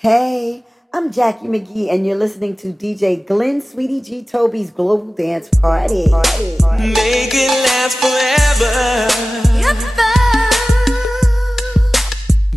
Hey, I'm Jacci McGhee, and you're listening to DJ Glenn Sweetie G Toby's Global Dance Party. Party, party. Make it last forever.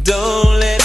Don't let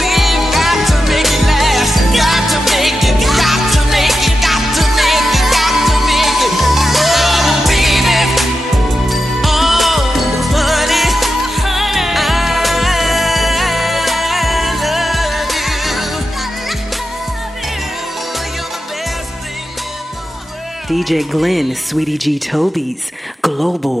DJ Glenn, Sweetie G Toby's Global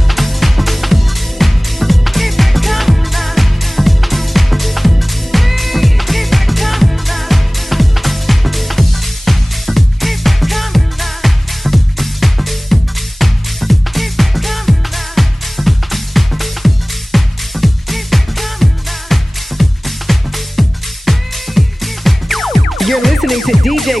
to DJ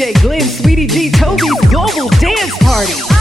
DJ Glenn Sweetie G Toby's Global Dance Party.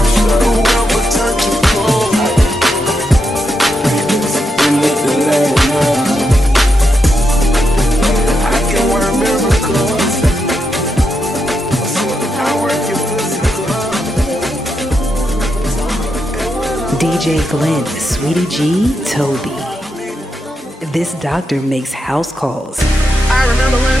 Doctor makes house calls. I remember when,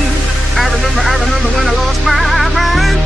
I remember, I remember when I lost my mind.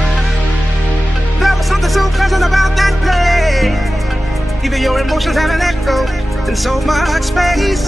There was something so pleasant about that place. Even your emotions have an echo in so much space.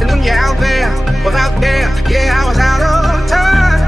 And when you're out there, was out there, yeah, I was out of touch.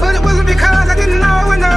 But it wasn't because I didn't know enough.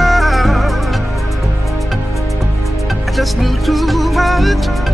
Just knew too much.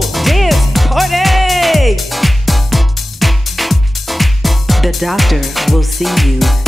Dance Party! The doctor will see you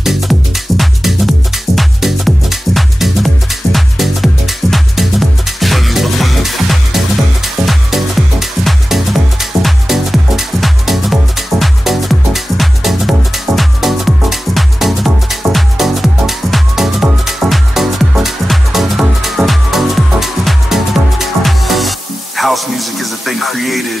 House music is a thing created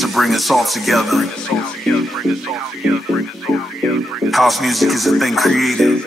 to bring us all together. House music is a thing created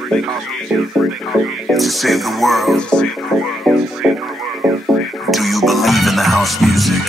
to save the world. Do you believe in the house music?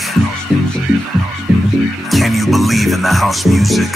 Can you believe in the house music?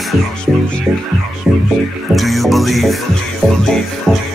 Do you believe? Do you believe?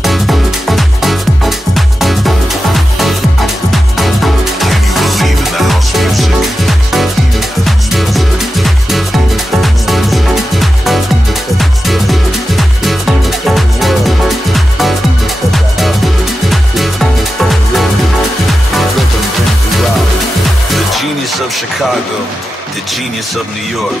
Genius of New York,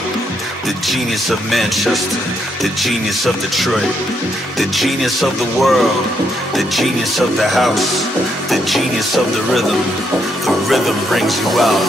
the genius of Manchester, the genius of Detroit, the genius of the world, the genius of the house, the genius of the rhythm. The rhythm brings you out.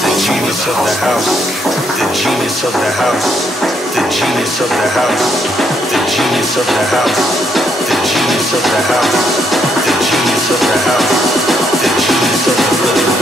The genius of the house, the genius of the house, the genius of the house, the genius of the house, the genius of the house, the genius of the house, the genius of the rhythm.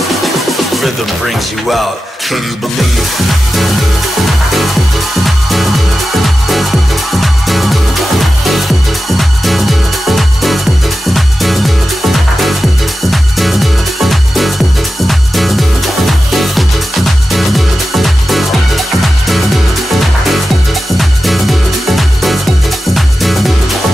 Rhythm brings you out. Can you believe?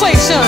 Listening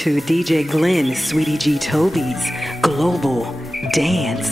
to DJ Glenn Sweetie G Toby's Global Dance